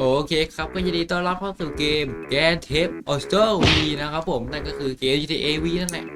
โอเคครับก็ยินดีต้อนรับเข้าสู่เกมแกนเทปออสเตอร์วีนะครับผมนั่นก็คือเกม GTA V นั่นแหละ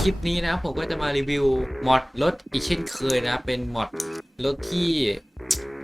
คลิปนี้นะครับผมก็จะมารีวิวมอดรถอีกเช่นเคยนะเป็นมอดรถที่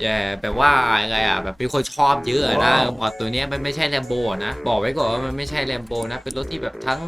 แย่แบบว่ายังไงอะแบบเป็นคนชอบเยอะนะมอดตัวนี้มันไม่ใช่แลมโบนะบอกไว้ก่อนว่ามันไม่ใช่แลมโบนะเป็นรถที่แบบทั้ง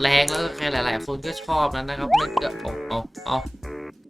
แรงแล้วก็ใครหลาย ๆ คนก็ชอบนั้นนะครับนั่นก็เอาเอาเอา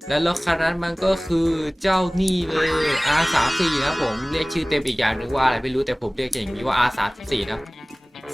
และรถคันนั้นมันก็คือเจ้านี่เลย R34 นะผมเรียกชื่อเต็มอีกอย่างนึงว่าอะไรไม่รู้แต่ผมเรียกอย่างนี้ว่า R34 นะ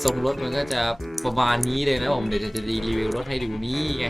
ทรงรถมันก็จะประมาณนี้เลยนะผมเดี๋ยวจะรีวิวรถให้ดูนี่ไง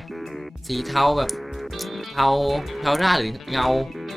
สีเทาแบบเทาเทาหน้าหรือเงา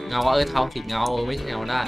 เงาเออเทาสีเงาเออไม่ใช่เงาหน้า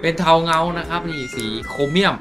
เป็นเทาเงานะครับนี่สีโครเมียม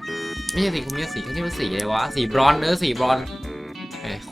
ไม่ใช่สีโครเมียมสีเขาเรียกว่าสีอะไรวะสีบรอนเนอสีบรอน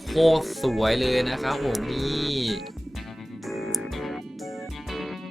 โคตรสวยเลยนะครับผมนี่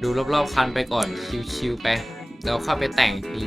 ดูรอบๆคันไปก่อนชิวๆไปแล้วเข้าไปแต่งที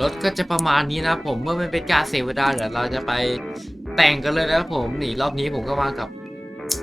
รถก็จะประมาณนี้นะผมเมื่อมันเป็นการเสียเวลาเดี๋ยวเราจะไปแต่งกันเลยนะผมนี่รอบนี้ผมก็มากับ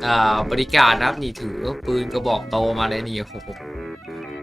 อ่าบริการนะครับนี่ถือปืนกระบอกโตมาเลยนี่โอ้โห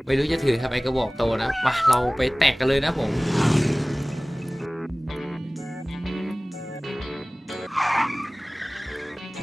ไม่รู้จะถือทำไมกระบอกโตนะมาเราไปแต่งกันเลยนะผม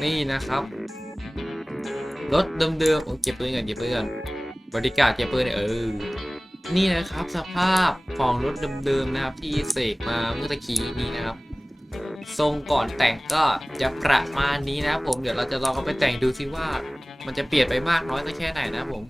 นี่นะครับ รถเดิมๆโอ้เก็บปืนก่อนเก็บปืนก่อนบริการเก็บปืนเนี่ยเออ นี่นะครับสภาพของรถเดิมๆนะครับ ที่เสกมาเมื่อตะกี้นี้นะครับ ทรงก่อนแต่งก็จะประมาณนี้นะครับผมเดี๋ยวเราจะลองเอาไปแต่งดูซิว่า มันจะเปลี่ยนไปมากน้อยสักแค่ไหนนะครับผม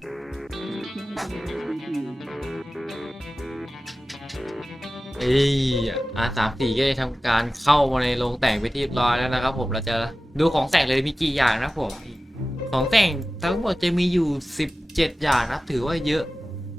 เอ้ยอาสามสี่ก็ได้ทำการเข้ามาในโรงแต่งไปที่เรียบร้อยแล้วนะครับผมเราจะดูของแต่งเลยมีกี่อย่างนะผม ของแต่งทั้งหมดจะมีอยู่ 17 อย่างนะถือว่าเยอะ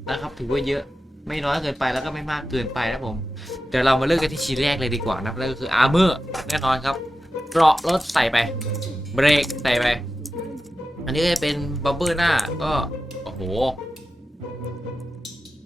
นะครับถือว่าเยอะไม่น้อยเกินไปแล้วก็ไม่มากเกินไปนะผมเดี๋ยวเรามาเริ่มกันที่ชิ้นแรกเลยดีกว่านะนั่นก็คืออาร์เมอร์แน่นอนครับเกราะรถใส่ไป เบรกใส่ไป อันนี้ก็จะเป็นบัมเบอร์หน้าก็ โอ้โห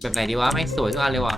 แบบไหนดีวะไม่สวยทุกอันเลยว่ะ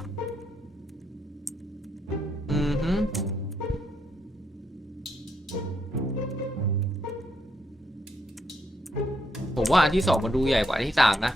ผมว่าอันที่สองมันดูใหญ่กว่าอันที่สามนะ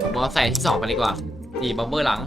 ผมเอาใส่อันที่สองไปดีกว่า นี่บัมเบอร์หลัง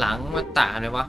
หลังมันต่างกันไหมวะ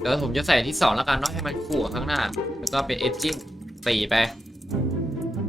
เดี๋ยวผมจะใส่ที่สองแล้วกันเนาะให้มันคู่ข้างหน้า แล้วก็เป็นเอ g จิ้งตีไป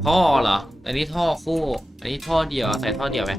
ท่อเหรอ อันนี้ท่อคู่ อันนี้ท่อเดียวใส่ท่อเดียวไป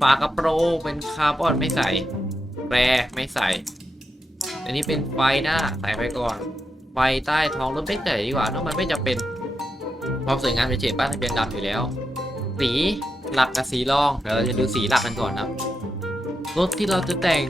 ฝากระโปรงเป็นคาร์บอนไม่ใส่แปรไม่ใส่ อันนี้เป็นไฟหน้าใส่ไปก่อน ไฟใต้ท้องรถไม่ใส่ดีกว่าเนอะมันไม่จำเป็นความสวยงามเป็นเจ็ดป้ายทะเบียนดำอยู่แล้ว สีหลักกับสีรองเดี๋ยวเราจะดูสีหลักกันก่อนครับรถที่เราจะแต่ง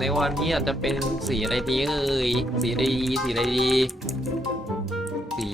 ในวันนี้อาจจะเป็นสีอะไรดีเอ่ยสีอะไรดีสีอะไรดี สี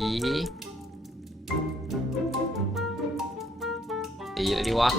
สีอะไรดีวะ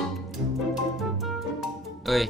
เอ้ย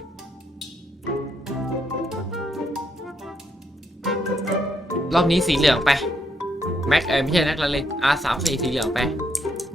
รอบนี้สีเหลืองไปแม็กเออไม่ใช่นักละเลย R สามสี่สีเหลืองไป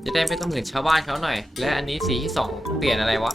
จะได้ไม่ต้องเหมือนชาวบ้านเขาหน่อย และอันนี้สีที่สองเปลี่ยนอะไรวะ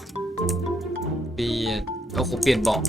เปลี่ยนโอ้โหเปลี่ยนเบาะ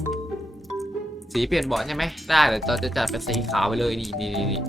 สีเปลี่ยนเบาะใช่ไหมได้เดี๋ยวเราจะจัดเป็นสีขาวไปเลยนี่นี่นี่นี่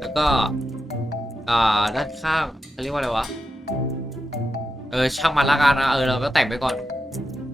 แล้วก็ อ่าด้านข้างเขาเรียกว่าอะไรวะเออช่างมันละกันนะเออเราก็แต่งไปก่อน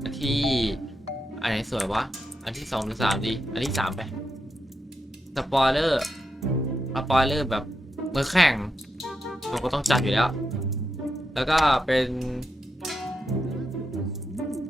อันที่อันไหนสวยวะอันที่สองหรือสามดี อันที่สามไป สปอยเลอร์สปอยเลอร์แบบมือแข่งเราก็ต้องจัดอยู่แล้ว แล้วก็เป็น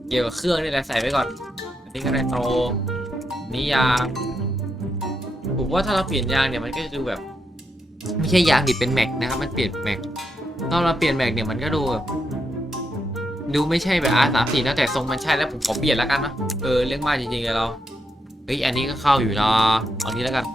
เกี่ยวกับเครื่องนี่แหละใส่ไว้ก่อน อันนี้ก็ไนโตนี่ยางผมว่าถ้าเราเปลี่ยนยางเนี่ยมันก็จะดูแบบ ไม่ใช่ยางดิเป็นแม็กนะครับ มันเปลี่ยนแม็กถ้าเราเปลี่ยนแม็กเนี่ยมันก็ดูแบบดูไม่ใช่แบบ R สามสี่นะแต่ทรงมันใช่แล้วผมขอเปลี่ยนแล้วกันนะเออเรื่องมากจริงๆเลยเรา ฮ้ยอันนี้ก็เข้าอยู่นะเอานี้แล้วกัน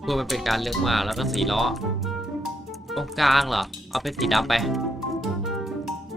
เพื่อมันเป็นการเลือกมาแล้วก็สีล้อตรงกลางเหรอเอาเป็นสีดำไป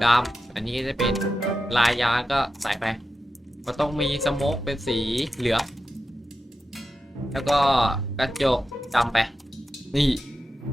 ดำอันนี้จะเป็นลายยางก็ใส่ไปก็ต้องมีสโมกเป็นสีเหลืองแล้วก็กระจกดำไป นี่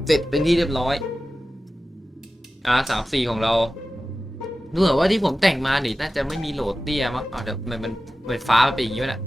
เสร็จเป็นที่เรียบร้อยอ่าสามสี่ของเราดูเหมือนว่าที่ผมแต่งมานี่น่าจะไม่มีโหลดเตี้ยมั้งอ๋อเดี๋ยวมันมันมือนฟ้ามันเป็นอย่างนี้วะเนะ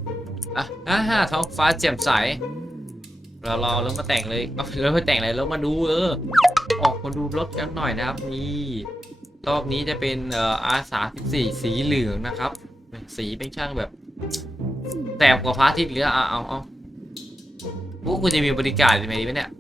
อะอ่าฮะท้องฟ้าแจ่มใส เรารอแล้วมาแต่งเลยเอาแล้วมาแต่งอะไรแล้วมาดูเออ ออกมาดูรถกันหน่อยนะครับนี่รอบนี้จะเป็นเอ่ออาสาสี่สีเหลืองนะครับ สีเป็นช่างแบบแสบกว่าพระอาทิตย์เหลือเอาเอาเอาพวกคุณจะมีบริการยังไงดีไหมเนี่ย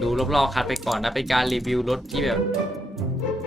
ดูรอบๆคัดไปก่อนนะเป็นการรีวิวรถที่แบบ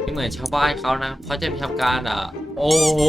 ไม่เหมือนชาวบ้านเขานะเขาจะมีทำการอะโอ้โห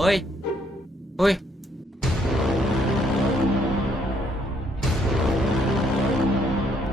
เฮ้ย เฮ้ย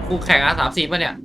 คู่แข่งอาสามสี่ป่ะเนี่ย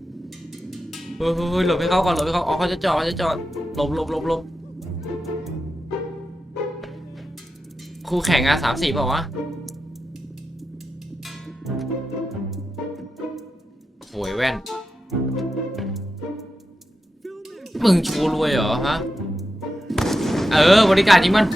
เฮ้ยเฮ้ยหลบให้เขาก่อนหลบให้เขาอ๋อเขาจะจอดเขาจะจอดหลบหลบหลบหลบคู่แข่งอาสามสี่เปล่าวะโอยแว่น มึงชูรวยเหรอฮะ เออบริการจริงมัน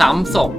สามศพ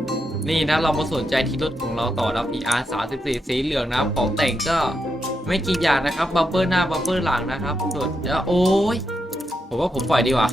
นี่นะเรามาสนใจที่รถของเราต่อนะ PR 34สีเหลืองนะของแต่งก็ไม่กี่อย่างนะครับบัมเปอร์หน้าบัมเปอร์หลังนะครับส่วนจะโอ้ยผมว่าผมปล่อยดีกว่า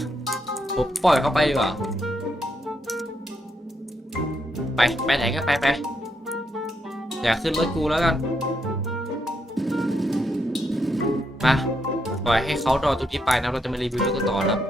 ผมปล่อยเข้าไปดีกว่าไปไปไหนก็ไปไปอยากขึ้นรถกูแล้วกันมาปล่อยให้เขารอตรงนี้ไปนะเราจะมารีวิวรถกันต่อนะครับ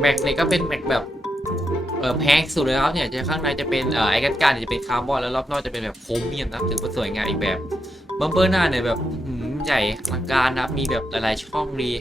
แม็กเนี่ยก็เป็นแม็กแบบ เออแพงสุดเลยครับเนี่ยจะข้างในจะเป็นเออไอ้กันการเนี่ยจะเป็นคาร์บอนแล้วรอบนอกจะเป็นแบบโครเมียมนะถือว่าสวยงามอีกแบบบัมเปอร์หน้าเนี่ยแบบใหญ่อลังการนะมีแบบหลายๆช่องดี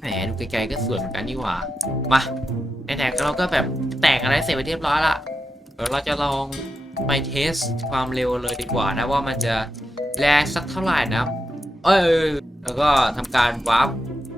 แหมดูไกลๆก็สวยเหมือนกันนี่หว่ามาไหนๆเราก็แบบแต่งอะไรเสร็จไปเรียบร้อยละเดี๋ยวเราจะลองไปเทสความเร็วเลยดีกว่านะว่ามันจะแรงสักเท่าไหร่นะเอ้ยแล้วก็ทำการวาร์ป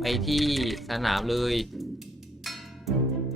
ไปที่สนามเลย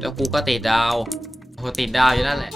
แล้วกูก็ติดดาวโหติดดาวอยู่นั่นแหละ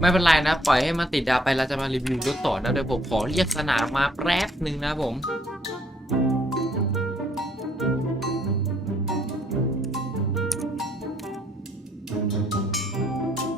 ไม่เป็นไรนะ ปล่อยให้มันติดดาวไปเราจะมารีวิวรถต่อนะเดี๋ยวผมขอเรียกสนามมาแป๊บหนึ่งนะผม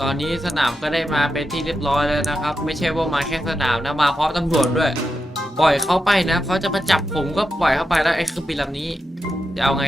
ตอนนี้สนามก็ได้มาเป็นที่เรียบร้อยแล้วนะครับ ไม่ใช่ว่ามาแค่สนามนะมาพร้อมตำรวจด้วย ปล่อยเขาไปนะเขาจะมาจับผมก็ปล่อยเขาไปแล้วไอ้เครื่องบินลำนี้จะเอาไง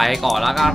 ไปก่อนแล้วกัน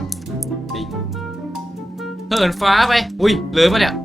เหินฟ้าไป อุ้ย เลยปะเนี่ย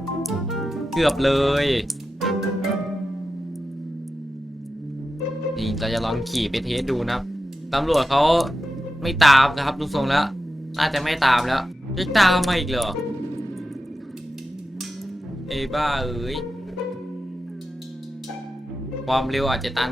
เกือบเลย นี่เราจะลองขี่ไปเทสดูนะครับตำรวจเขาไม่ตามนะครับดูทรงแล้ว น่าจะไม่ตามแล้ว จะตามมาอีกเหรอ เอ้บ้าเอ้ย ความเร็วอาจจะตัน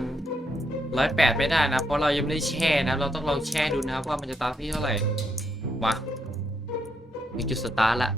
ร้อยแปดไม่ได้นะ เพราะเรายังไม่ได้แช่นะ เราต้องลองแช่ดูนะครับว่ามันจะตันที่เท่าไหร่มามีจุดสตาร์ทละ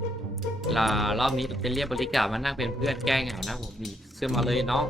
ลารอบนี้เป็นเรียกบริการมานั่งเป็นเพื่อนแก้เหงานะผมนี่ขึ้นมาเลยน้อง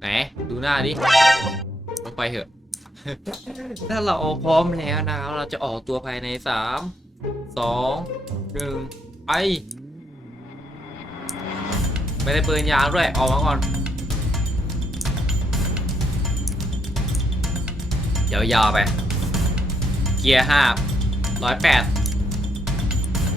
ไหนดูหน้าดิลงไปเถอะ ถ้าเราพร้อมแล้วนะครับเราจะออกตัวภายในสามสองหนึ่งไปไม่ได้เปิดยางด้วยออกมาก่อน ยาวๆไป เกียร์ห้าร้อยแปด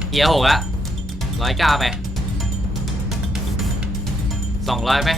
เกียร์หกละร้อยเก้าไปสองร้อยไหม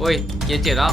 อุ้ยเกียร์เจ็ดแล้ว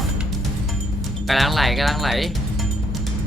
กำลังไหลกำลังไหล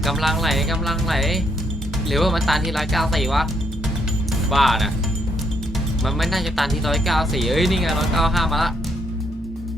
กำลังไหลกำลังไหลหรือว่ามันตันที่ร้อยเก้าสี่วะบ้านะมันไม่น่าจะตันที่ร้อยเก้าสี่เอ้ยนี่ไงร้อยเก้าห้ามาละ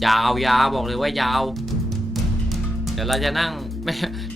ยาวยาวบอกเลยว่ายาว เดี๋ยวเราจะนั่ง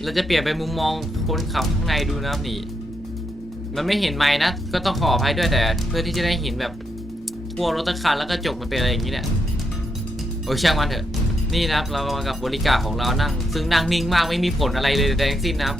เราจะเปลี่ยนไปมุมมองคนขับข้างในดูนะครับนี่ มันไม่เห็นไม้นะ ก็ต้องขออภัยด้วยแต่ เพื่อที่จะได้เห็นแบบทั่วรถทั้งคันแล้วก็จกมันเป็นอะไรอย่างนี้เนี่ยโอ้ยช่างมันเถอะ นี่นะครับ เรามากับบริการของเรานั่ง ซึ่งนั่งนิ่งมากไม่มีผลอะไรเลยใดทั้งสิ้นนะครับ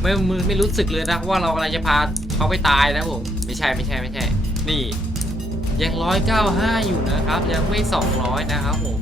ไม่มือไม่รู้สึกเลยนะว่าเรากำลังจะพาเขาไปตายนะผมไม่ใช่ไม่ใช่ไม่ใช่ นี่ยังร้อยเก้าห้าอยู่นะครับ ยังไม่สองร้อยนะครับผม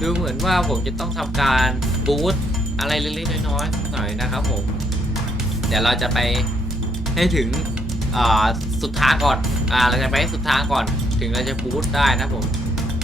ดูเหมือนว่าผมจะต้องทำการบูท อะไรเล็กๆน้อยๆหน่อยนะครับผม เดี๋ยวเราจะไปให้ถึงสุดท้างก่อนอ่าเราจะไปให้สุดท้างก่อน ถึงเราจะบูทได้นะผม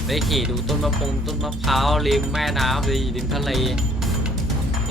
ได้ขี่ดูต้นมะพงต้นมะพร้าวริมแม่น้ำริมทะเล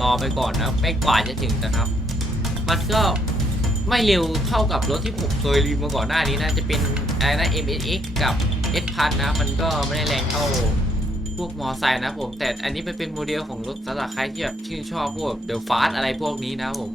รอไปก่อนนะไม่กว่าจะถึงนะครับ มันก็ไม่เร็วเท่ากับรถที่ผมเคยรีวิวมาก่อนหน้านี้นะจะเป็นอะไรนะ MSX กับ S พันนะ มันก็ไม่ได้แรงเท่า พวกมอไซค์นะผมแต่อันนี้มันเป็นโมเดลของรถสำหรับใครที่แบบชื่นชอบพวกเดอะฟาสอะไรพวกนี้นะผม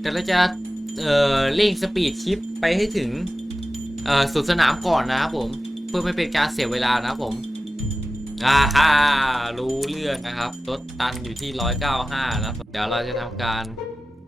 แต่เราจะเอ่อเร่งสปีดชิปไปให้ถึงเอ่อสุดสนามก่อนนะครับผมเพื่อไม่เป็นการเสียเวลานะผมอ่าฮ่ารู้เรื่องนะครับรถตันอยู่ที่ 195 นะเดี๋ยวเราจะทำการ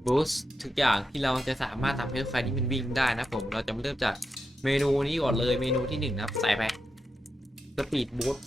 บูสต์ทุกอย่างที่เราจะสามารถทำให้รถไฟนี้มันวิ่งได้นะผมเราจะเริ่มจากเมนูนี้ก่อนเลยเมนูที่หนึ่งนะครับ ใส่ไปสปีดบูสต์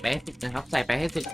ไปให้สุดนะครับ ใส่ไปให้สุด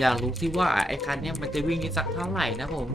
อยากรู้สิว่าไอ้คันนี้มันจะวิ่งได้สักเท่าไหร่นะผม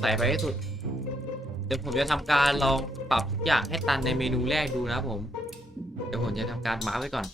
ใส่ไปให้สุด เดี๋ยวผมจะทำการลองปรับทุกอย่างให้ตันในเมนูแรกดูนะผม เดี๋ยวผมจะทำการมาร์คไว้ก่อน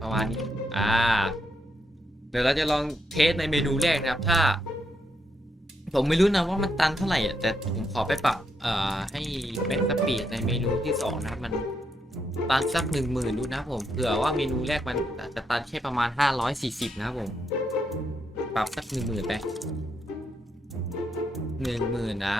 ประมาณนี้ อ่า เดี๋ยวเราจะลองเทสในเมนูแรกนะครับ ถ้า ผมไม่รู้นะว่ามันตันเท่าไหร่อะแต่ผมขอไปปรับเอ่อให้เป็นสปีดในเมนูที่สองนะครับมันตันสักหนึ่งหมื่นดูนะผมเผื่อว่าเมนูแรกมันจะตันแค่ประมาณห้าร้อยสี่สิบนะครับผม ปรับสักหนึ่งหมื่นไปหนึ่งหมื่นอ่า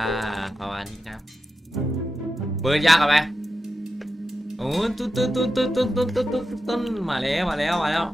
ประมาณนี้นะเบิร์นยากไหมโอ้ตุ้นตุ้นตุ้นตุ้นตุ้นตุ้นตุ้นตุ้นตุ้นมาแล้วมาแล้วมาแล้ว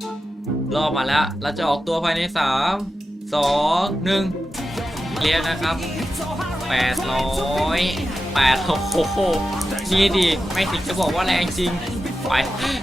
รอบมาแล้ว เราจะออกตัวภายในสามสองหนึ่ง เรียนนะครับแปดร้อยแปดโอ้โหนี่ดิไม่ถึงจะบอกว่าแรงจริงไป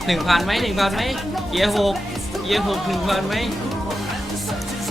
หนึ่งพันไหมหนึ่งพันไหมเกียร์หกเกียร์หกหนึ่งพันไหม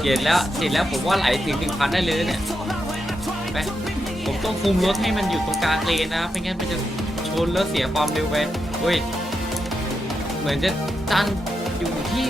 เกียร์แล้วเสร็จแล้วผมว่าไหลถึงหนึ่งพันได้เลยเนี่ยไปผมต้องคุมรถให้มันอยู่ตรงกลางเลนนะไม่งั้นมันจะชนแล้วเสียความเร็วไปเฮ้ยเหมือนจะตันอยู่ที่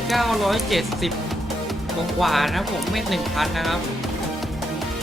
970 กว่าๆนะผมไม่1,000 นะครับ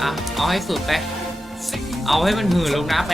อะ เอาให้สุดไป เอาให้มันหือลงน้ำไป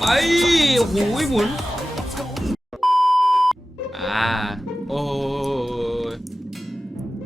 ไปโอ้โหมุน อ่า โอ้ย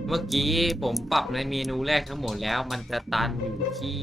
เมื่อกี้ผมปรับในเมนูแรกทั้งหมดแล้ว มันจะตันอยู่ที่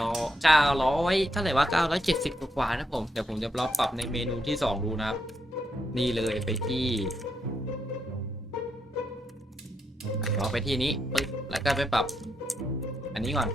ร้อยเก้าร้อยเท่าไหร่ว่าเก้าร้อยเจ็ดสิบกว่าๆนะผม เดี๋ยวผมจะลองปรับในเมนูที่สองดูนะครับ นี่เลยไปที่ เราไปที่นี้ปึ๊บแล้วก็ไปปรับ อันนี้ก่อน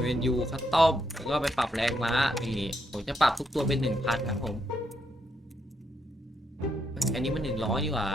เมนูคัสตอมแล้วก็ไปปรับแรงม้านี่ผมจะปรับทุกตัวเป็นหนึ่งพันครับผม อันนี้มันหนึ่งร้อยดีกว่า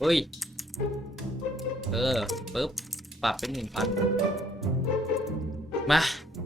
เฮ้ย เออปึ๊บปรับเป็นหนึ่งพันมา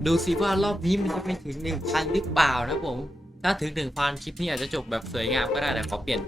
ดูสิว่ารอบนี้มันจะไปถึงหนึ่งพันหรือเปล่านะผม ถ้าถึงหนึ่งพันคลิปนี้อาจจะจบแบบสวยงามก็ได้แต่ขอเปลี่ยน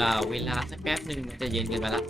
อ่าเวลาสักแป๊บหนึ่งมันจะเย็นกันไปละ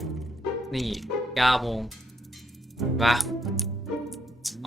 นี่เก้าโมงมา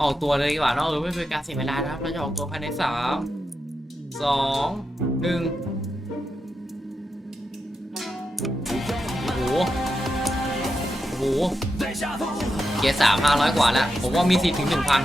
ออกตัวเลยดีกว่าเนาะเออไม่เป็นการเสียเวลานะครับ เราจะออกตัวภายในสามสองหนึ่งโอ้โหโอ้โหเกียร์สามห้าร้อยกว่าแล้ว ผมว่ามีสิทธิ์ถึงหนึ่งพัน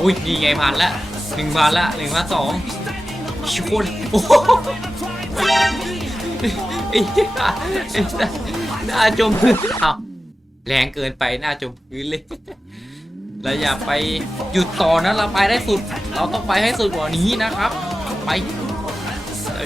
อุ้ยนี่ไงพันละหนึ่งพันละหนึ่งพันสอง ชิโคนโอ้โหไอ้เหี้ยหน้าจมพื้นเอาแรงเกินไปหน้าจมพื้นเลยเราอย่าไปหยุดต่อนะเราไปได้สุด เราต้องไปให้สุดกว่านี้นะครับ ไป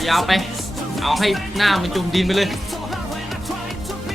ยาวไป เอาให้หน้ามันจมดินไปเลย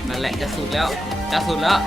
นั่นแหละจะสุดแล้วจะสุดแล้ว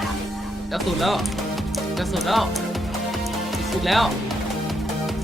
จะสุดแล้วจะสุดแล้วสุดแล้ว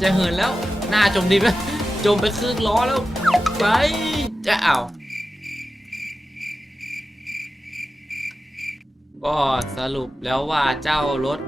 จะเหินแล้วหน้าจมดินไป จมไปครึ่งล้อแล้ว ไป จะเอาก็สรุปแล้วว่าเจ้ารถ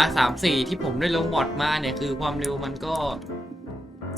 R34 ที่ผมได้ลงมอดมาเนี่ย คือความเร็วมันก็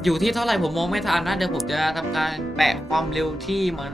อยู่ที่เท่าไหร่ผมมองไม่ทันนะ เดี๋ยวผมจะทำการแปะความเร็วที่มัน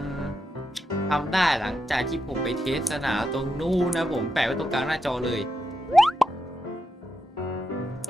ทำได้หลังจากที่ผมไปเทสสนามตรงนู้นนะผมแปะไว้ตรงกลางหน้าจอเลย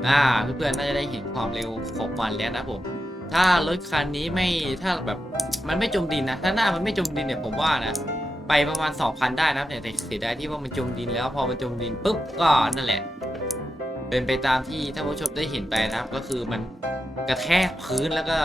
อ่าเพื่อนๆน่าจะได้เห็นความเร็วของมันแล้วนะผม ถ้ารถคันนี้ไม่ถ้าแบบมันไม่จมดินนะ ถ้าหน้ามันไม่จมดินเนี่ยผมว่านะ ไปประมาณ 2,000 ได้นะแต่เสียดายที่ว่ามันจมดินแล้วพอมันจมดินปุ๊บก็นั่นแหละ เป็นไปตามที่ท่านผู้ชมได้เห็นไปนะครับ ก็คือมันกระแทกพื้นแล้วก็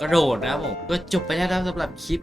กระโดดนะครับผมก็จบไปแล้วนะสำหรับคลิป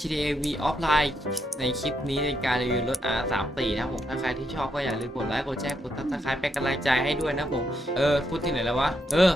GTA V Offline ในคลิปนี้ในการรีวิวรถ R34 นะผม ถ้าใครที่ชอบก็อย่าลืมกดไลค์ กดแชร์ กดซับสไครเป็นกำลังใจให้ด้วยนะผม เออ พูดที่ไหนแล้ววะ เออ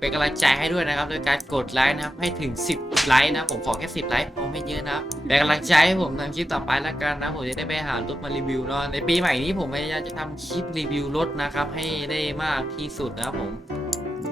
เป็นกำลังใจให้ด้วยนะครับ โดยการกดไลค์นะครับ ให้ถึง 10 ไลค์นะ ผมขอแค่ 10 ไลค์พอไม่เยอะนะครับเป็นกำลังใจให้ผมทำคลิปต่อไปแล้วกันนะ ผมจะได้ไปหารถมารีวิวเนาะในปีใหม่นี้ผมพยายามจะทำคลิปรีวิวรถนะครับ ให้ได้มากที่สุดนะครับผม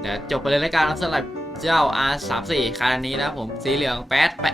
เดี๋ยวจบไปเลยแล้วกันสำหรับเจ้า R34 คันนี้นะผมสีเหลืองแป๊ดแป